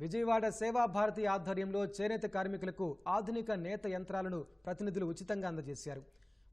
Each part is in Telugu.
విజయవాడ సేవా భారతి ఆధ్వర్యంలో చేనేత కార్మికులకు ఆధునిక నేత యంత్రాలను ప్రతినిధులు ఉచితంగా అందజేశారు.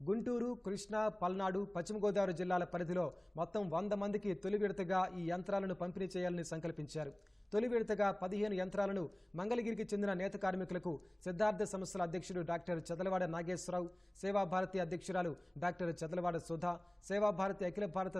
గుంటూరు కృష్ణా పల్నాడు పశ్చిమ గోదావరి జిల్లాల పరిధిలో మొత్తం వంద మందికి తొలి విడతగా ఈ యంత్రాలను పంపిణీ చేయాలని సంకల్పించారు. తొలి విడతగా పదిహేను యంత్రాలను మంగళగిరికి చెందిన నేత కార్మికులకు సిద్ధార్థ సంస్థల అధ్యక్షుడు డాక్టర్ చదలవాడ నాగేశ్వరరావు సేవాభారతి అధ్యక్షురాలు డాక్టర్ చదలవాడ సుధా సేవా భారతి అఖిల భారత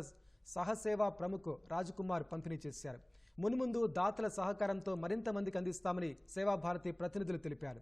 సహసేవా ప్రముఖ్ రాజకుమార్ పంపిణీ చేశారు. మున్ముందు దాతల సహకారంతో మరింత మందికి అందిస్తామని సేవా భారతి ప్రతినిధులు తెలిపారు.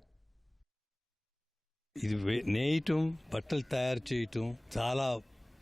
ఇది నేయటం బట్టలు తయారు చేయటం చాలా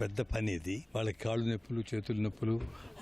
పెద్ద పని ఇది వాళ్ళకి కాళ్ళు నొప్పులు చేతుల నొప్పులు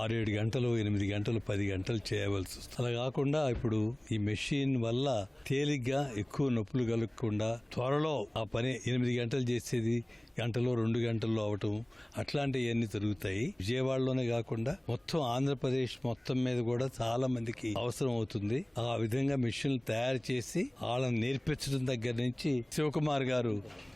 ఆరేడు గంటలు ఎనిమిది గంటలు పది గంటలు చేయవలసి వస్తుంది. అలా కాకుండా ఇప్పుడు ఈ మెషిన్ వల్ల తేలిగ్గా ఎక్కువ నొప్పులు కలగకుండా త్వరలో ఆ పని ఎనిమిది గంటలు చేసేది గంటలో రెండు గంటల్లో అవటం అట్లాంటివన్నీ జరుగుతాయి. విజయవాడలోనే కాకుండా మొత్తం ఆంధ్రప్రదేశ్ మొత్తం మీద కూడా చాలా మందికి అవసరం అవుతుంది. ఆ విధంగా మిషన్లు తయారు చేసి వాళ్ళని నేర్పించడం దగ్గర నుంచి శివకుమార్ గారు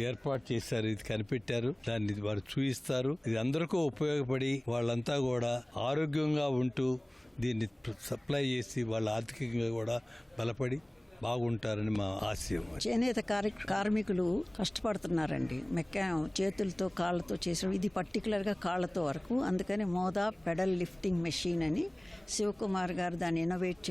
ఏర్పాటు చేశారు ఇది కనిపెట్టారు దాన్ని వారు చూయిస్తారు. ఇది అందరికీ ఉపయోగపడి వాళ్ళంతా కూడా ఆరోగ్యంగా ఉంటూ దీన్ని సప్లై చేసి వాళ్ళ ఆర్థికంగా కూడా బలపడి బాగుంటారని మా ఆశయం చేనేత కారి కార్మికులు కష్టపడుతున్నారండి. మెక్క చేతులతో కాళ్ళతో చేసిన ఇది పర్టికులర్గా కాళ్ళతో వరకు. అందుకని మోదా పెడల్ లిఫ్టింగ్ మెషిన్ అని శివకుమార్ గారు దాన్ని ఇన్నోవేట్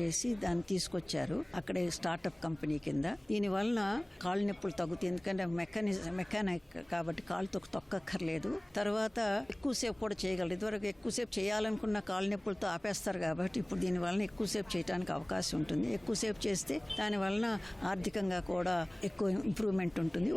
చేసి దాన్ని తీసుకొచ్చారు. అక్కడే స్టార్టప్ కంపెనీ కింద. దీని వలన కాళ్ళ నొప్పులు తగ్గుతాయి. ఎందుకంటే మెకానిజం మెకానిక్ కాబట్టి కాళ్ళతో తొక్కక్కర్లేదు. తర్వాత ఎక్కువసేపు కూడా చేయగలరు. ఇదివరకు ఎక్కువసేపు చేయాలనుకున్న కాళ్ళ నొప్పులతో ఆపేస్తారు కాబట్టి ఇప్పుడు దీని వలన ఎక్కువసేపు చేయడానికి అవకాశం ఉంటుంది. ఎక్కువసేపు చేస్తే దాని వలన ఆర్థికంగా కూడా ఎక్కువ ఇంప్రూవ్మెంట్ ఉంటుంది.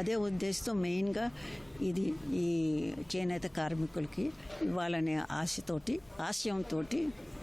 అదే ఉద్దేశంతో మెయిన్గా ఇది ఈ చేనేత కార్మికులకి ఇవ్వాలనే ఆశతోటి ఆశయంతో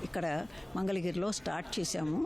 ఇక్కడ మంగళగిరిలో స్టార్ట్ చేశాము.